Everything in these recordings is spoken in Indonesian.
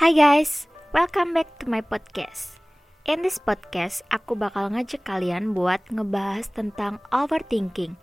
Hai guys, welcome back to my podcast. In this podcast, aku bakal ngajak kalian buat ngebahas tentang overthinking.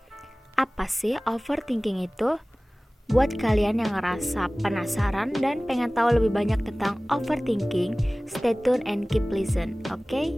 Apa sih overthinking itu? Buat kalian yang ngerasa penasaran dan pengen tahu lebih banyak tentang overthinking, stay tune and keep listen, oke? Okay?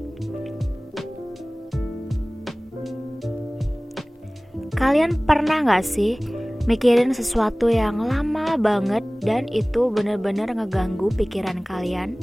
Kalian pernah gak sih mikirin sesuatu yang lama banget dan itu bener-bener ngeganggu pikiran kalian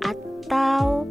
atau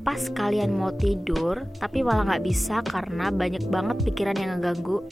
pas kalian mau tidur tapi malah nggak bisa karena banyak banget pikiran yang ngeganggu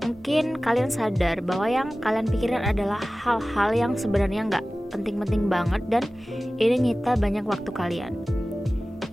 mungkin kalian sadar bahwa yang kalian pikirin adalah hal-hal yang sebenarnya nggak penting-penting banget dan ini nyita banyak waktu kalian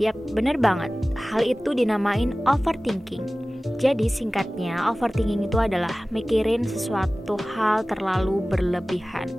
Yap, bener banget. Hal itu dinamain overthinking. Jadi singkatnya, overthinking itu adalah mikirin sesuatu hal terlalu berlebihan.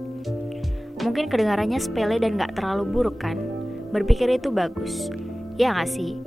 Mungkin kedengarannya sepele dan gak terlalu buruk kan? Berpikir itu bagus, ya gak sih?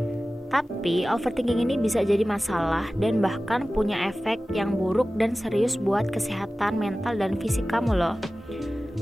Tapi overthinking ini bisa jadi masalah dan bahkan punya efek yang buruk dan serius buat kesehatan mental dan fisik kamu loh.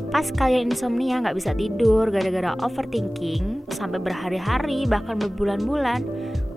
Pas kalian insomnia nggak bisa tidur gara-gara overthinking sampai berhari-hari bahkan berbulan-bulan,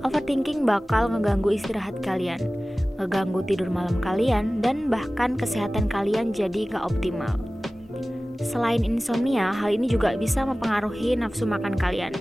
overthinking bakal ngeganggu istirahat kalian, ngeganggu tidur malam kalian, dan bahkan kesehatan kalian jadi nggak optimal. Selain insomnia, hal ini juga bisa mempengaruhi nafsu makan kalian.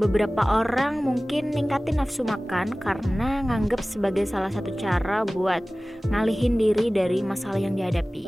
Beberapa orang mungkin ningkatin nafsu makan karena nganggep sebagai salah satu cara buat ngalihin diri dari masalah yang dihadapi.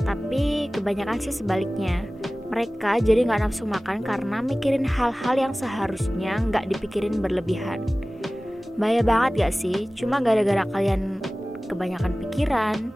Tapi kebanyakan sih sebaliknya. Mereka jadi nggak nafsu makan karena mikirin hal-hal yang seharusnya nggak dipikirin berlebihan. Bahaya banget gak sih? Cuma gara-gara kalian kebanyakan pikiran,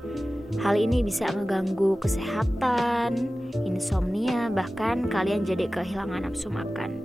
hal ini bisa ngeganggu kesehatan, insomnia, bahkan kalian jadi kehilangan nafsu makan.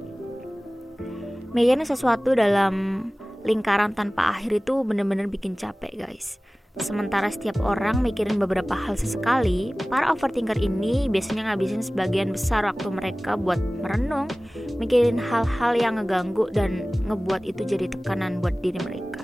Mikirin sesuatu dalam lingkaran tanpa akhir itu bener-bener bikin capek guys. Sementara setiap orang mikirin beberapa hal sesekali, para overthinker ini biasanya ngabisin sebagian besar waktu mereka buat merenung, mikirin hal-hal yang ngeganggu dan ngebuat itu jadi tekanan buat diri mereka.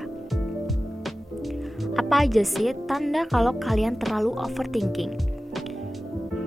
Apa aja sih tanda kalau kalian terlalu overthinking?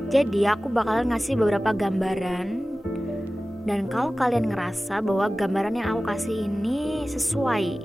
Jadi aku bakalan ngasih beberapa gambaran dan kalau kalian ngerasa bahwa gambaran yang aku kasih ini sesuai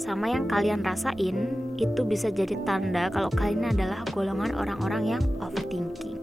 sama yang kalian rasain, itu bisa jadi tanda kalau kalian adalah golongan orang-orang yang overthinking.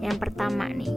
Yang pertama nih,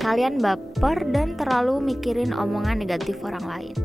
kalian baper dan terlalu mikirin omongan negatif orang lain.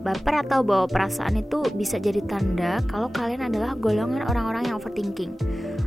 Baper atau bawa perasaan itu bisa jadi tanda kalau kalian adalah golongan orang-orang yang overthinking.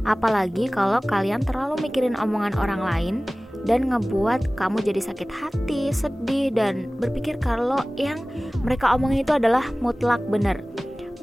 Apalagi kalau kalian terlalu mikirin omongan orang lain dan ngebuat kamu jadi sakit hati, sedih, dan berpikir kalau yang mereka omongin itu adalah mutlak benar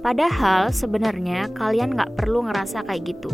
Padahal sebenarnya kalian nggak perlu ngerasa kayak gitu.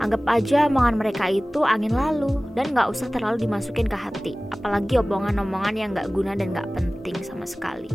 Anggap aja omongan mereka itu angin lalu dan nggak usah terlalu dimasukin ke hati, apalagi omongan-omongan yang nggak guna dan nggak penting sama sekali.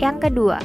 Yang kedua,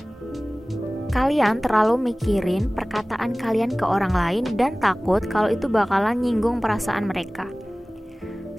kalian terlalu mikirin perkataan kalian ke orang lain dan takut kalau itu bakalan nyinggung perasaan mereka.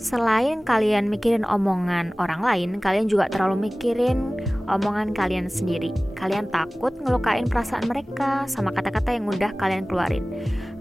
Selain kalian mikirin omongan orang lain, kalian juga terlalu mikirin omongan kalian sendiri. Kalian takut ngelukain perasaan mereka sama kata-kata yang udah kalian keluarin.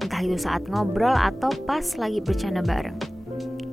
Entah itu saat ngobrol atau pas lagi bercanda bareng.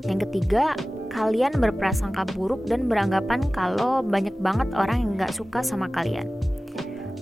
Yang ketiga, kalian berprasangka buruk dan beranggapan kalau banyak banget orang yang gak suka sama kalian.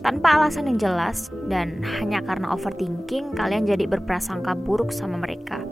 Tanpa alasan yang jelas dan hanya karena overthinking, kalian jadi berprasangka buruk sama mereka.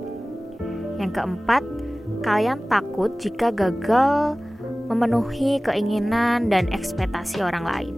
Yang keempat, kalian takut jika gagal memenuhi keinginan dan ekspektasi orang lain.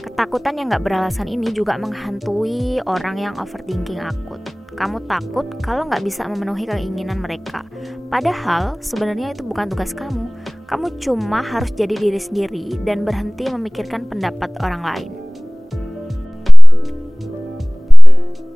Ketakutan yang gak beralasan ini juga menghantui orang yang overthinking akut. Kamu takut kalau nggak bisa memenuhi keinginan mereka. Padahal sebenarnya itu bukan tugas kamu. Kamu cuma harus jadi diri sendiri dan berhenti memikirkan pendapat orang lain.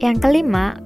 Yang kelima,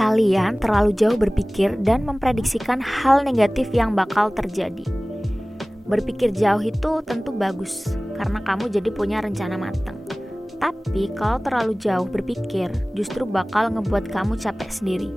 kalian terlalu jauh berpikir dan memprediksikan hal negatif yang bakal terjadi. Berpikir jauh itu tentu bagus karena kamu jadi punya rencana matang. Tapi kalau terlalu jauh berpikir, justru bakal ngebuat kamu capek sendiri.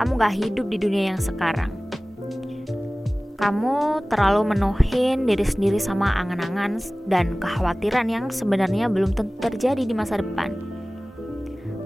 Kamu gak hidup di dunia yang sekarang. Kamu terlalu menuhin diri sendiri sama angan-angan dan kekhawatiran yang sebenarnya belum tentu terjadi di masa depan.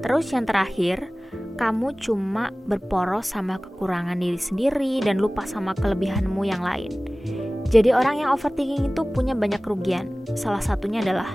Terus yang terakhir, kamu cuma berporos sama kekurangan diri sendiri dan lupa sama kelebihanmu yang lain. Jadi orang yang overthinking itu punya banyak kerugian. Salah satunya adalah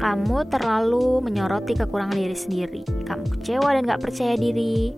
kamu terlalu menyoroti kekurangan diri sendiri. Kamu kecewa dan gak percaya diri.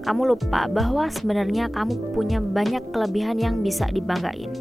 Kamu lupa bahwa sebenarnya kamu punya banyak kelebihan yang bisa dibanggain.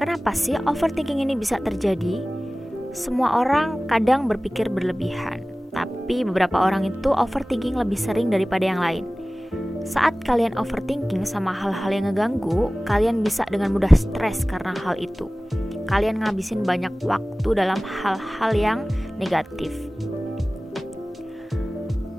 Kenapa sih overthinking ini bisa terjadi? Semua orang kadang berpikir berlebihan, tapi beberapa orang itu overthinking lebih sering daripada yang lain. Saat kalian overthinking sama hal-hal yang ngeganggu, kalian bisa dengan mudah stres karena hal itu. Kalian ngabisin banyak waktu dalam hal-hal yang negatif.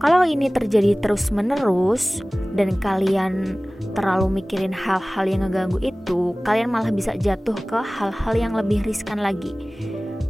Kalau ini terjadi terus-menerus dan kalian terlalu mikirin hal-hal yang ngeganggu itu, kalian malah bisa jatuh ke hal-hal yang lebih riskan lagi.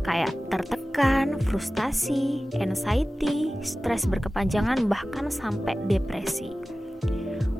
Kayak tertekan, frustasi, anxiety, stres berkepanjangan, bahkan sampai depresi.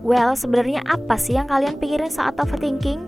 Well, sebenarnya apa sih yang kalian pikirin saat overthinking?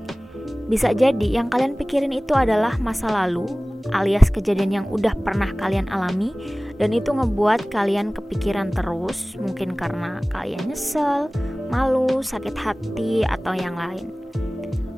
Bisa jadi yang kalian pikirin itu adalah masa lalu, alias kejadian yang udah pernah kalian alami, dan itu ngebuat kalian kepikiran terus, mungkin karena kalian nyesel, malu, sakit hati, atau yang lain.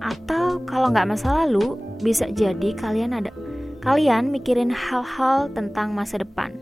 Atau kalau nggak masa lalu, bisa jadi kalian ada kalian mikirin hal-hal tentang masa depan.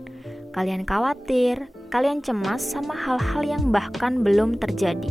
Kalian khawatir, kalian cemas sama hal-hal yang bahkan belum terjadi.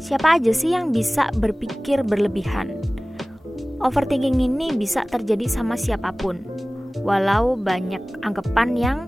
Siapa aja sih yang bisa berpikir berlebihan? Overthinking ini bisa terjadi sama siapa pun. Walau banyak anggapan yang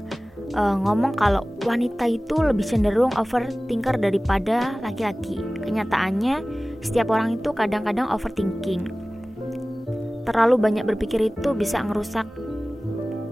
uh, ngomong kalau wanita itu lebih cenderung overthinker daripada laki-laki. Kenyataannya, setiap orang itu kadang-kadang overthinking. Terlalu banyak berpikir itu bisa ngerusak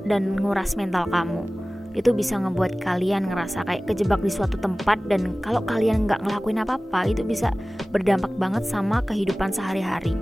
dan nguras mental kamu itu bisa ngebuat kalian ngerasa kayak kejebak di suatu tempat dan kalau kalian nggak ngelakuin apa-apa itu bisa berdampak banget sama kehidupan sehari-hari.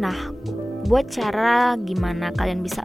Nah, buat cara gimana kalian bisa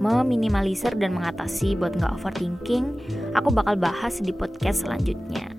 meminimalisir dan mengatasi buat nggak overthinking, aku bakal bahas di podcast selanjutnya.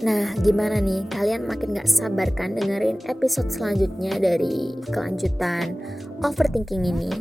Nah, gimana nih? Kalian makin gak sabar kan dengerin episode selanjutnya dari kelanjutan overthinking ini?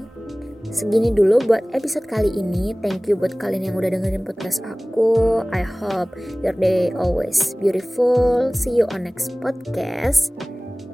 Segini dulu buat episode kali ini. Thank you buat kalian yang udah dengerin podcast aku. I hope your day always beautiful. See you on next podcast.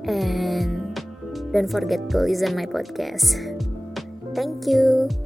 And don't forget to listen my podcast. Thank you.